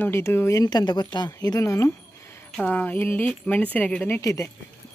ನೋಡಿ ಇದು ಎಂತಂತ ಗೊತ್ತಾ? ಇದು ನಾನು ಇಲ್ಲಿ ಮೆಣಸಿನ ಗಿಡ ನೆಟ್ಟಿದ್ದೆ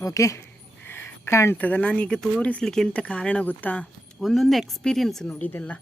ಓಕೆ ಕಾಣ್ತದ. ನಾನೀಗ ತೋರಿಸ್ಲಿಕ್ಕೆ ಎಂಥ ಕಾರಣ ಗೊತ್ತಾ? ಒಂದೊಂದು ಎಕ್ಸ್ಪೀರಿಯನ್ಸ್ ನೋಡಿ ಇದೆಲ್ಲ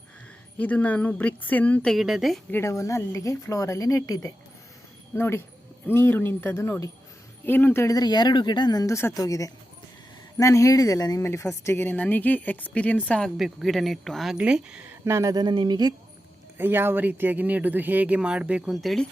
ಇದು ನಾನು ಬ್ರಿಕ್ಸ್ ಎಂತ ಇಡದೆ ಗಿಡವನ್ನು ಅಲ್ಲಿಗೆ ಫ್ಲೋರಲ್ಲಿ ನೆಟ್ಟಿದ್ದೆ. ನೋಡಿ, ನೀರು ನಿಂತದ್ದು ನೋಡಿ. ಏನು ಅಂತ ಹೇಳಿದರೆ ಎರಡು ಗಿಡ ನಂದು ಸತ್ತೋಗಿದೆ. ನಾನು ಹೇಳಿದೆಲ್ಲ ನಿಮ್ಮಲ್ಲಿ ಫಸ್ಟಿಗೆ ನನಗೆ ಎಕ್ಸ್ಪೀರಿಯನ್ಸ್ ಆಗಬೇಕು ಗಿಡ ನೆಟ್ಟು. ಆಗಲೇ ನಾನು ಅದನ್ನು ನಿಮಗೆ ಯಾವ ರೀತಿಯಾಗಿ ನೀಡೋದು, ಹೇಗೆ ಮಾಡಬೇಕು ಅಂತೇಳಿ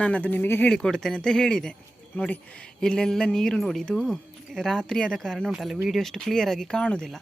ನಾನು ಅದು ನಿಮಗೆ ಹೇಳಿಕೊಡ್ತೇನೆ ಅಂತ ಹೇಳಿದೆ. ನೋಡಿ, ಇಲ್ಲೆಲ್ಲ ನೀರು ನೋಡಿ, ಇದು ರಾತ್ರಿ ಆದ ಕಾರಣ ಉಂಟಲ್ಲ ವೀಡಿಯೋ ಅಷ್ಟು ಕ್ಲಿಯರಾಗಿ ಕಾಣೋದಿಲ್ಲ.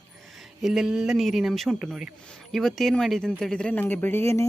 ಇಲ್ಲೆಲ್ಲ ನೀರಿನ ಅಂಶ ಉಂಟು ನೋಡಿ. ಇವತ್ತೇನು ಮಾಡಿದೆ ಅಂತ ಹೇಳಿದರೆ ನನಗೆ ಬೆಳಿಗ್ಗೆನೇ,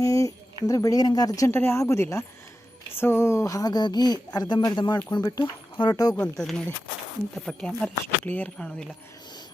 ಅಂದರೆ ಬೆಳಿಗ್ಗೆ ನನಗೆ ಅರ್ಜೆಂಟಲ್ಲಿ ಆಗೋದಿಲ್ಲ. ಸೊ ಹಾಗಾಗಿ ಅರ್ಧಂಬರ್ಧ ಮಾಡ್ಕೊಂಡ್ಬಿಟ್ಟು ಹೊರಟೋಗುವಂಥದ್ದು ನೋಡಿ. ಇಂಥಪ್ಪ ಕ್ಯಾಮರಾ ಅಷ್ಟು ಕ್ಲಿಯರ್ ಕಾಣೋದಿಲ್ಲ.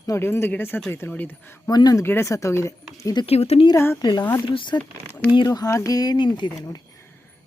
ನೋಡಿ, ಒಂದು ಗಿಡ ಸತ್ತೋಯ್ತು ನೋಡಿ ಇದು. ಮೊನ್ನೆ ಒಂದು ಗಿಡ ಸತ್ತೋಗಿದೆ. ಇದಕ್ಕೆ ಇವತ್ತು ನೀರು ಹಾಕಲಿಲ್ಲ, ಆದರೂ ಸಹ ನೀರು ಹಾಗೇ ನಿಂತಿದೆ ನೋಡಿ.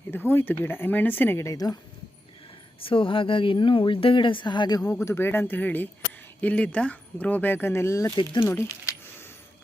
ಇದು ಹೋಯಿತು ಗಿಡ ಮೆಣಸಿನ ಗಿಡ ಇದು. ಸೊ ಹಾಗಾಗಿ ಇನ್ನೂ ಉಳಿದ ಗಿಡ ಸಹ ಹಾಗೆ ಹೋಗೋದು ಬೇಡ ಅಂತ ಹೇಳಿ ಇಲ್ಲಿದ್ದ ಗ್ರೋ ಬ್ಯಾಗನ್ನೆಲ್ಲ ತೆಗೆದು ನೋಡಿ,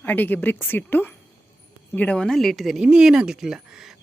ಅಡಿಗೆ ಬ್ರಿಕ್ಸ್ ಇಟ್ಟು ಗಿಡವನ್ನು ಲೇಟಿದ್ದೇನೆ ಇನ್ನೂ ಏನಾಗಲಿಕ್ಕಿಲ್ಲ.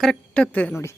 ಕರೆಕ್ಟ್ ಆಗ್ತದೆ ನೋಡಿ.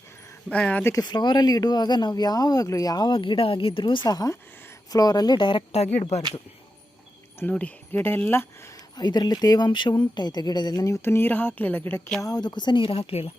ಅದಕ್ಕೆ ಫ್ಲೋರಲ್ಲಿ ಇಡುವಾಗ ನಾವು ಯಾವಾಗಲೂ ಯಾವ ಗಿಡ ಆಗಿದ್ದರೂ ಸಹ ಫ್ಲೋರಲ್ಲಿ ಡೈರೆಕ್ಟಾಗಿ ಇಡಬಾರ್ದು. ನೋಡಿ, ಗಿಡ ಎಲ್ಲ ಇದರಲ್ಲಿ ತೇವಾಂಶ ಉಂಟಾಯಿತು ಗಿಡದಲ್ಲಿ. ನಾನು ಇವತ್ತು ನೀರು ಹಾಕಲಿಲ್ಲ ಗಿಡಕ್ಕೆ ಯಾವುದಕ್ಕೂ ಸಹ ನೀರು ಹಾಕಲಿಲ್ಲ.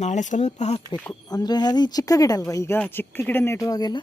ನಾಳೆ ಸ್ವಲ್ಪ ಹಾಕಬೇಕು. ಅಂದರೆ ಅದು ಈ ಚಿಕ್ಕ ಗಿಡ ಅಲ್ವಾ? ಈಗ ಚಿಕ್ಕ ಗಿಡ ನೆಡುವಾಗೆಲ್ಲ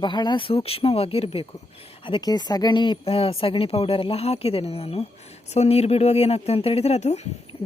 ಬಹಳ ಸೂಕ್ಷ್ಮವಾಗಿರಬೇಕು. ಅದಕ್ಕೆ ಸಗಣಿ ಸಗಣಿ ಪೌಡರ್ ಎಲ್ಲ ಹಾಕಿದ್ದೇನೆ ನಾನು. ಸೊ ನೀರು ಬಿಡುವಾಗ ಏನಾಗ್ತದೆ ಅಂತ ಹೇಳಿದರೆ ಅದು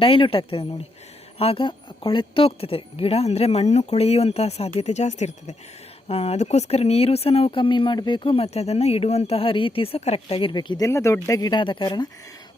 ಡೈಲ್ಯೂಟ್ ಆಗ್ತದೆ ನೋಡಿ. ಆಗ ಕೊಳೆತೋಗ್ತದೆ. ಗಿಡ ಅಂದರೆ ಮಣ್ಣು ಕೊಳೆಯುವಂತಹ ಸಾಧ್ಯತೆ ಜಾಸ್ತಿ ಇರ್ತದೆ. ಅದಕ್ಕೋಸ್ಕರ ನೀರು ಸಹ ನಾವು ಕಮ್ಮಿ ಮಾಡಬೇಕು, ಮತ್ತು ಅದನ್ನು ಇಡುವಂತಹ ರೀತಿ ಸಹ ಕರೆಕ್ಟಾಗಿರಬೇಕು ಇದೆಲ್ಲ ದೊಡ್ಡ ಗಿಡ ಆದ ಕಾರಣ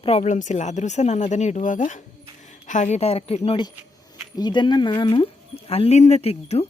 ಪ್ರಾಬ್ಲಮ್ಸ್ ಇಲ್ಲ. ಆದರೂ ಸಹ ನಾನು ಅದನ್ನು ಇಡುವಾಗ ಹಾಗೆ ಡೈರೆಕ್ಟ್ ನೋಡಿ, ಇದನ್ನು ನಾನು ಅಲ್ಲಿಂದ ತೆಗೆದು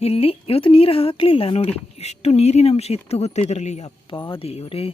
ಇಲ್ಲಿ ಇವತ್ತು ನೀರು ಹಾಕಲಿಲ್ಲ ನೋಡಿ. ಎಷ್ಟು ನೀರಿನ ಅಂಶ ಇತ್ತು ಗೊತ್ತು ಇದರಲ್ಲಿ? ಅಪ್ಪ ದೇವರೇ.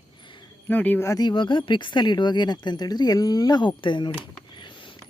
ನೋಡಿ, ಅದು ಇವಾಗ ಬ್ರಿಕ್ಸಲ್ಲಿ ಇಡುವಾಗ ಏನಾಗ್ತದೆ ಅಂತ ಹೇಳಿದ್ರೆ ಎಲ್ಲ ಹೋಗ್ತದೆ ನೋಡಿ.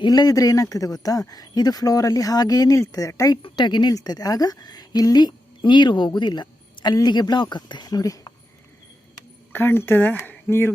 ಇಲ್ಲದಿದ್ದರೆ ಏನಾಗ್ತದೆ ಗೊತ್ತಾ? ಇದು ಫ್ಲೋರಲ್ಲಿ ಹಾಗೇ ನಿಲ್ತದೆ ಟೈಟಾಗಿ ನಿಲ್ತದೆ. ಆಗ ಇಲ್ಲಿ ನೀರು ಹೋಗುವುದಿಲ್ಲ ಅಲ್ಲಿಗೆ ಬ್ಲಾಕ್ ಆಗ್ತದೆ, ನೋಡಿ. ಕಾಣ್ತದ ನೀರು?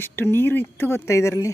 ಎಷ್ಟು ನೀರು ಇತ್ತು ಗೊತ್ತಾ ಇದರಲ್ಲಿ?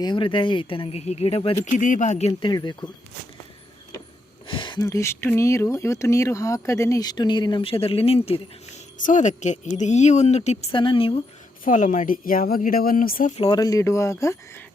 ದೇವರ ದಯ ಐತೆ ನನಗೆ ಈ ಗಿಡ ಬದುಕಿದೇ ಭಾಗ್ಯ ಅಂತ ಹೇಳಬೇಕು. ನೋಡಿ, ಎಷ್ಟು ನೀರು, ಇವತ್ತು ನೀರು ಹಾಕದೇನೆ ಇಷ್ಟು ನೀರಿನ ಅಂಶದಲ್ಲಿ ನಿಂತಿದೆ. ಸೊ ಅದಕ್ಕೆ ಇದು ಈ ಒಂದು ಟಿಪ್ಸನ್ನು ನೀವು ಫಾಲೋ ಮಾಡಿ. ಯಾವ ಗಿಡವನ್ನು ಸಹ ಫ್ಲೋರಲ್ಲಿ ಇಡುವಾಗ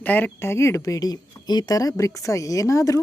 ಡೈರೆಕ್ಟಾಗಿ ಇಡಬೇಡಿ. ಈ ಥರ ಬ್ರಿಕ್ಸ ಏನಾದರೂ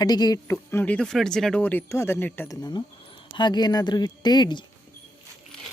ಅಡಿಗೆ ಇಟ್ಟು, ನೋಡಿ ಇದು ಫ್ರಿಡ್ಜಿನ ಡೋರ್ ಇತ್ತು ಅದನ್ನು ಇಟ್ಟದ್ದು ನಾನು. ಹಾಗೆ ಏನಾದರೂ ಇಡಿ.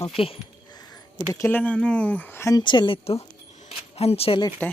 ಓಕೆ ಇದಕ್ಕೆಲ್ಲ ನಾನು ಹಂಚೆಲ್ಲಿತ್ತು ಹಂಚೆಲ್ಲ ಇಟ್ಟೆ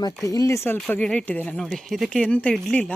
ಮತ್ತು ಇಲ್ಲಿ ಸ್ವಲ್ಪ ಗಿಡ ಇಟ್ಟಿದ್ದೇನೆ, ನೋಡಿ. ಇದಕ್ಕೆ ಎಂತ ಇಡಲಿಲ್ಲ.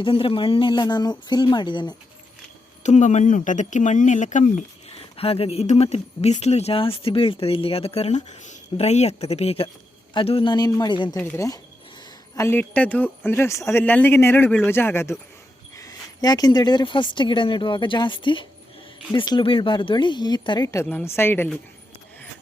ಇದಂದರೆ ಮಣ್ಣೆಲ್ಲ ನಾನು ಫಿಲ್ ಮಾಡಿದ್ದೇನೆ. ತುಂಬ ಮಣ್ಣುಂಟು, ಅದಕ್ಕೆ ಮಣ್ಣೆಲ್ಲ ಕಮ್ಮಿ. ಹಾಗಾಗಿ ಇದು ಮತ್ತು ಬಿಸಿಲು ಜಾಸ್ತಿ ಬೀಳ್ತದೆ ಇಲ್ಲಿಗೆ. ಆದ ಕಾರಣ ಡ್ರೈ ಆಗ್ತದೆ ಬೇಗ. ಅದು ನಾನೇನು ಮಾಡಿದೆ ಅಂತ ಹೇಳಿದರೆ ಅಲ್ಲಿ ಇಟ್ಟದ್ದು ಅಂದರೆ ಅದಲ್ಲಿ ಅಲ್ಲಿಗೆ ನೆರಳು ಬೀಳುವ ಜಾಗ ಅದು. ಯಾಕೆಂತ ಹೇಳಿದರೆ ಫಸ್ಟ್ ಗಿಡ ನೆಡುವಾಗ ಜಾಸ್ತಿ ಬಿಸಿಲು ಬೀಳಬಾರ್ದು ಹೇಳಿ ಈ ಥರ ಇಟ್ಟದ್ದು ನಾನು ಸೈಡಲ್ಲಿ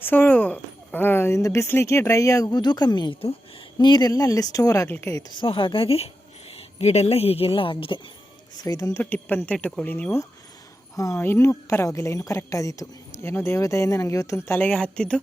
ಸೊ ಇಂದ ಬಿಸಿಲಿಗೆ ಡ್ರೈ ಆಗುವುದು ಕಮ್ಮಿ ಆಯಿತು. ನೀರೆಲ್ಲ ಅಲ್ಲಿ ಸ್ಟೋರ್ ಆಗಲಿಕ್ಕೆ ಆಯಿತು. ಸೊ ಹಾಗಾಗಿ ಗಿಡ ಎಲ್ಲ ಹೀಗೆಲ್ಲ ಆಗಿದೆ. ಸೊ ಇದೊಂದು ಟಿಪ್ ಅಂತ ಇಟ್ಟುಕೊಳ್ಳಿ ನೀವು. ಇನ್ನೂ ಪರವಾಗಿಲ್ಲ, ಇನ್ನೂ ಕರೆಕ್ಟ್ ಆದಿತ್ತು ಏನೋ ದೇವರ ದಯೆಯಿಂದ ನನಗೆ ಇವತ್ತೊಂದು ತಲೆಗೆ ಹತ್ತಿದ್ದು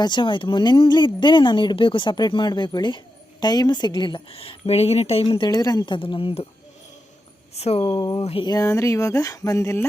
ಬಚಾವಾಯಿತು. ಮೊನ್ನೆಲ್ಲಿ ಇದ್ದೇನೆ ನಾನು ಇಡಬೇಕು ಸಪ್ರೇಟ್ ಮಾಡಬೇಕು ಹೇಳಿ. ಟೈಮ್ ಸಿಗಲಿಲ್ಲ. ಬೆಳಗಿನ ಟೈಮ್ ಅಂತ ಹೇಳಿದ್ರೆ ಅಂಥದ್ದು ನಮ್ಮದು ಸೊ ಅಂದರೆ ಇವಾಗ ಬಂದೆಲ್ಲ.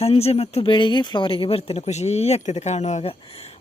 ಸಂಜೆ ಮತ್ತು ಬೆಳಿಗ್ಗೆ ಫ್ಲವರಿಗೆ ಬರ್ತೇನೆ. ಖುಷಿ ಆಗ್ತದೆ ಕಾಣುವಾಗ.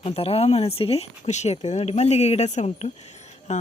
ಒಂಥರ ಮನಸ್ಸಿಗೆ ಖುಷಿ ಆಗ್ತದೆ. ನೋಡಿ, ಮಲ್ಲಿಗೆ ಗಿಡ ಸಹ ಉಂಟು.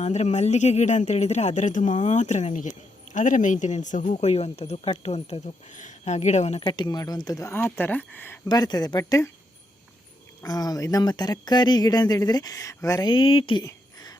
ಅಂದರೆ ಮಲ್ಲಿಗೆ ಗಿಡ ಅಂತ ಹೇಳಿದರೆ ಅದರದ್ದು ಮಾತ್ರ ನಮಗೆ. ಅದರ ಮೇಂಟೆನೆನ್ಸ್ ಹೂ ಕೊಯ್ಯುವಂಥದ್ದು, ಕಟ್ಟುವಂಥದ್ದು ಗಿಡವನ್ನು ಕಟ್ಟಿಂಗ್ ಮಾಡುವಂಥದ್ದು, ಆ ಥರ ಬರ್ತದೆ. ಬಟ್ ನಮ್ಮ ತರಕಾರಿ ಗಿಡ ಅಂತ ಹೇಳಿದರೆ ವೆರೈಟಿ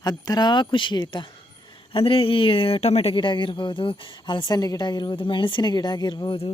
ಅದರ ಖುಷಿ ಆಯಿತಾ. ಅಂದರೆ ಈ ಟೊಮೆಟೊ ಗಿಡ ಆಗಿರ್ಬೋದು, ಹಲಸಂಡೆ ಗಿಡ ಆಗಿರ್ಬೋದು, ಮೆಣಸಿನ ಗಿಡ ಆಗಿರ್ಬೋದು,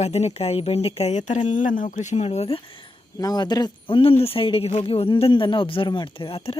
ಬದನೆಕಾಯಿ, ಬೆಂಡೆಕಾಯಿ ಆ ಥರ ಎಲ್ಲ ನಾವು ಕೃಷಿ ಮಾಡುವಾಗ ನಾವು ಅದರ ಒಂದೊಂದು ಸೈಡಿಗೆ ಹೋಗಿ ಒಂದೊಂದನ್ನು ಒಬ್ಸರ್ವ್ ಮಾಡ್ತೇವೆ. ಆ ಥರ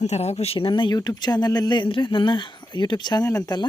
ಒಂಥರ ಖುಷಿ. ನನ್ನ ಯೂಟ್ಯೂಬ್ ಚಾನಲಲ್ಲೇ ಅಂದರೆ ನನ್ನ ಯೂಟ್ಯೂಬ್ ಚಾನಲ್ ಅಂತಲ್ಲ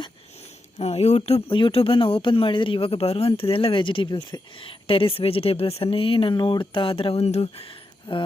ಯೂಟ್ಯೂಬ್ ಯೂಟ್ಯೂಬನ್ನು ಓಪನ್ ಮಾಡಿದರೆ ಇವಾಗ ಬರುವಂಥದ್ದೆಲ್ಲ ವೆಜಿಟೇಬಲ್ಸೇ ಟೆರಿಸ್ ವೆಜಿಟೇಬಲ್ಸನ್ನೇ ನಾನು ನೋಡ್ತಾ ಅದರ ಒಂದು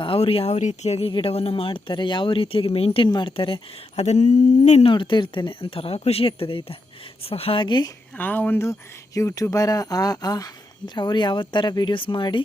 ಅವರು ಯಾವ ರೀತಿಯಾಗಿ ಗಿಡವನ್ನು ಮಾಡ್ತಾರೆ, ಯಾವ ರೀತಿಯಾಗಿ ಮೇಂಟೈನ್ ಮಾಡ್ತಾರೆ, ಅದನ್ನೇ ನೋಡ್ತಾ ಇರ್ತೇನೆ. ಒಂಥರ ಖುಷಿ ಆಗ್ತದೆ ಆಯಿತಾ? ಸೊ ಹಾಗೆ ಆ ಒಂದು ಯೂಟ್ಯೂಬರ ಆ ಆ, ಅಂದರೆ ಅವರು ಯಾವ ಥರ ವೀಡಿಯೋಸ್ ಮಾಡಿ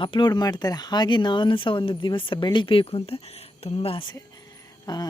ಅಪ್ಲೋಡ್ ಮಾಡ್ತಾರೆ. ಹಾಗೆ ನಾನು ಸಹ ಒಂದು ದಿವಸ ಬೆಳಿಬೇಕು ಅಂತ ತುಂಬ ಆಸೆ.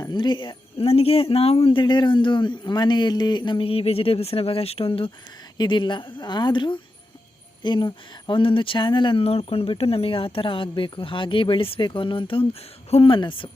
ಅಂದರೆ ನನಗೆ ನಾವು ಅಂತ ಹೇಳಿದರೆ ಒಂದು ಮನೆಯಲ್ಲಿ ನಮಗೆ ಈ ವೆಜಿಟೇಬಲ್ಸ್ನ ಬಗ್ಗೆ ಅಷ್ಟೊಂದು ಇದಿಲ್ಲ. ಆದರೂ ಏನು ಒಂದೊಂದು ಚಾನಲನ್ನು ನೋಡ್ಕೊಂಡ್ಬಿಟ್ಟು ನಮಗೆ ಆ ಥರ ಆಗಬೇಕು, ಹಾಗೇ ಬೆಳೆಸಬೇಕು ಅನ್ನುವಂಥ ಒಂದು ಹುಮ್ಮನಸ್ಸು.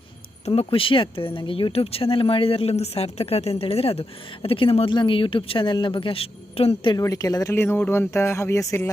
ತುಂಬ ಖುಷಿ ಆಗ್ತದೆ ನನಗೆ. ಯೂಟ್ಯೂಬ್ ಚಾನಲ್ ಮಾಡಿದ್ರಲ್ಲಿ ಒಂದು ಸಾರ್ಥಕತೆ ಅಂತ ಹೇಳಿದರೆ ಅದು. ಅದಕ್ಕಿಂತ ಮೊದಲು ನನಗೆ ಯೂಟ್ಯೂಬ್ ಚಾನಲ್ನ ಬಗ್ಗೆ ಅಷ್ಟೊಂದು ತಿಳುವಳಿಕೆ ಇಲ್ಲ. ಅದರಲ್ಲಿ ನೋಡುವಂಥ ಹವ್ಯಾಸ ಇಲ್ಲ.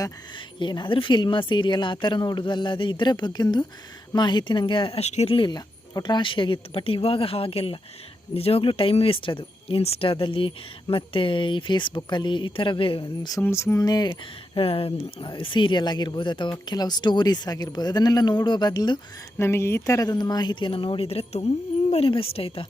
ಏನಾದರೂ ಫಿಲ್ಮ ಸೀರಿಯಲ್ ಆ ಥರ ನೋಡೋದು ಅಲ್ಲದೆ ಇದರ ಬಗ್ಗೆ ಒಂದು ಮಾಹಿತಿ ನನಗೆ ಅಷ್ಟು ಇರಲಿಲ್ಲ ಒಟ್ರಾಶಿಯಾಗಿತ್ತು. ಬಟ್ ಇವಾಗ ಹಾಗೆಲ್ಲ. ನಿಜವಾಗ್ಲೂ ಟೈಮ್ ವೇಸ್ಟ್ ಅದು. ಇನ್ಸ್ಟಾದಲ್ಲಿ ಮತ್ತು ಈ ಫೇಸ್ಬುಕ್ಕಲ್ಲಿ ಈ ಥರ ಬೇ ಸುಮ್ಮ ಸುಮ್ಮನೆ ಸೀರಿಯಲ್ ಆಗಿರ್ಬೋದು ಅಥವಾ ಕೆಲವು ಸ್ಟೋರೀಸ್ ಆಗಿರ್ಬೋದು, ಅದನ್ನೆಲ್ಲ ನೋಡುವ ಬದಲು ನಮಗೆ ಈ ಥರದೊಂದು ಮಾಹಿತಿಯನ್ನು ನೋಡಿದರೆ ತುಂಬಾ ಬೆಸ್ಟ್ ಆಯಿತಾ.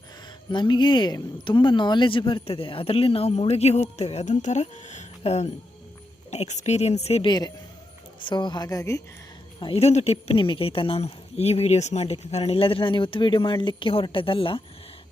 ನಮಗೆ ತುಂಬ ನಾಲೆಜ್ ಬರ್ತದೆ. ಅದರಲ್ಲಿ ನಾವು ಮುಳುಗಿ ಹೋಗ್ತೇವೆ. ಅದೊಂಥರ ಎಕ್ಸ್ಪೀರಿಯನ್ಸೇ ಬೇರೆ. ಸೊ ಹಾಗಾಗಿ ಇದೊಂದು ಟಿಪ್ ನಿಮಗೆ ಆಯಿತಾ ನಾನು ಈ ವಿಡಿಯೋಸ್ ಮಾಡಲಿಕ್ಕೆ. ಕಾರಣ ಇಲ್ಲಾಂದರೆ ನಾನು ಇವತ್ತು ವಿಡಿಯೋ ಮಾಡಲಿಕ್ಕೆ ಹೊರಟದಲ್ಲ.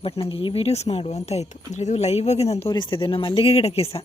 ಬಟ್ ನನಗೆ ಈ ವಿಡಿಯೋಸ್ ಮಾಡು ಅಂತ ಆಯಿತು. ಅಂದರೆ ಇದು ಲೈವಾಗಿ ನಾನು ತೋರಿಸ್ತಿದ್ದೆ. ನಮ್ಮ ಮಲ್ಲಿಗೆ ಗಿಡಕ್ಕೆ ಸಹ.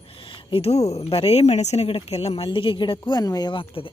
ಇದು ಬರೇ ಮೆಣಸಿನ ಗಿಡಕ್ಕೆಲ್ಲ ಮಲ್ಲಿಗೆ ಗಿಡಕ್ಕೂ ಅನ್ವಯವಾಗ್ತದೆ.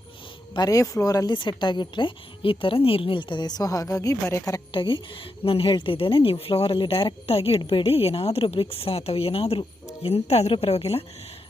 ಬರೇ ಫ್ಲೋರಲ್ಲಿ ಸೆಟ್ ಆಗಿಟ್ಟರೆ ಈ ಥರ ನೀರು ನಿಲ್ತದೆ. ಸೊ ಹಾಗಾಗಿ ಬರೇ ಕರೆಕ್ಟಾಗಿ ನಾನು ಹೇಳ್ತಿದ್ದೇನೆ. ನೀವು ಫ್ಲೋರಲ್ಲಿ ಡೈರೆಕ್ಟಾಗಿ ಇಡಬೇಡಿ. ಏನಾದರೂ ಬ್ರಿಕ್ಸ್ ಅಥವಾ ಏನಾದರೂ ಎಂತ ಆದರೂ ಪರವಾಗಿಲ್ಲ.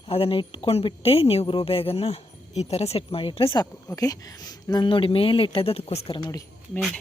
ಅದನ್ನು ಇಟ್ಕೊಂಡ್ಬಿಟ್ಟೇ ನೀವು ಗ್ರೋ ಬ್ಯಾಗನ್ನು ಈ ಥರ ಸೆಟ್ ಮಾಡಿಟ್ರೆ ಸಾಕು. ಓಕೆ ನಾನು ನೋಡಿ, ಮೇಲೆ ಇಟ್ಟದ್ದು ಅದಕ್ಕೋಸ್ಕರ ನೋಡಿ. ಮೇಲೆ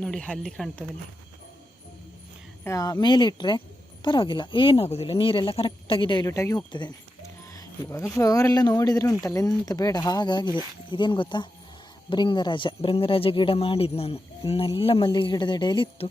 ನೋಡಿ, ಅಲ್ಲಿ ಕಾಣ್ತದಲ್ಲಿ ಆ, ಮೇಲೆ ಇಟ್ಟರೆ ಪರವಾಗಿಲ್ಲ ಏನಾಗೋದಿಲ್ಲ. ನೀರೆಲ್ಲ ಕರೆಕ್ಟಾಗಿ ಡೈಲ್ಯೂಟಾಗಿ ಹೋಗ್ತದೆ. ಇವಾಗ ಫ್ಲವರೆಲ್ಲ ನೋಡಿದರೆ ಉಂಟಲ್ಲ ಎಂತ ಬೇಡ ಹಾಗಾಗಿದೆ. ಇದೇನು ಗೊತ್ತಾ? ಭೃಂಗರಾಜ ಭೃಂಗರಾಜ ಗಿಡ ಮಾಡಿದ್ದು ನಾನು. ಇನ್ನೆಲ್ಲ ಮಲ್ಲಿಗೆ ಗಿಡದ ಡೈಲಿ ಇತ್ತು.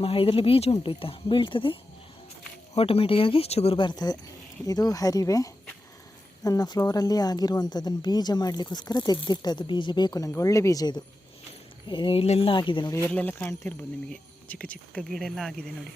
ಮಾ ಇದರಲ್ಲಿ ಬೀಜ ಉಂಟು ಆಯಿತಾ? ಬೀಳ್ತದೆ. ಆಟೋಮೆಟಿಕ್ಕಾಗಿ ಚಿಗುರು ಬರ್ತದೆ. ಇದು ಹರಿವೆ. ನನ್ನ ಫ್ಲೋರಲ್ಲಿ ಆಗಿರುವಂಥದ್ದನ್ನು ಬೀಜ ಮಾಡಲಿಕ್ಕೋಸ್ಕರ ತೆಗೆದಿಟ್ಟದ್ದು. ಬೀಜ ಬೇಕು ನನಗೆ ಒಳ್ಳೆ ಬೀಜ ಇದು. ಇಲ್ಲೆಲ್ಲ ಆಗಿದೆ ನೋಡಿ. ಇದರಲ್ಲೆಲ್ಲ ಕಾಣ್ತಿರ್ಬೋದು ನಿಮಗೆ. ಚಿಕ್ಕ ಚಿಕ್ಕ ಗಿಡ ಎಲ್ಲ ಆಗಿದೆ ನೋಡಿ.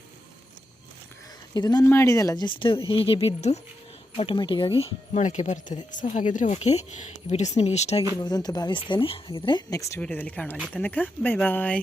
ಇದು ನಾನು ಮಾಡಿದಲ್ಲ ಜಸ್ಟ್ ಹೀಗೆ ಬಿದ್ದು ಆಟೋಮೆಟಿಕ್ಕಾಗಿ ಮೊಳಕೆ ಬರ್ತದೆ. ಸೊ ಹಾಗಿದ್ರೆ ಓಕೆ ಈ ವಿಡಿಯೋಸ್ ನಿಮಗೆ ಇಷ್ಟ ಆಗಿರ್ಬೋದು ಅಂತ ಭಾವಿಸ್ತೇನೆ. ಹಾಗಿದ್ರೆ ನೆಕ್ಸ್ಟ್ ವಿಡಿಯೋದಲ್ಲಿ ಕಾಣುವ ಅಲ್ಲಿ ತನಕ ಬೈ ಬಾಯ್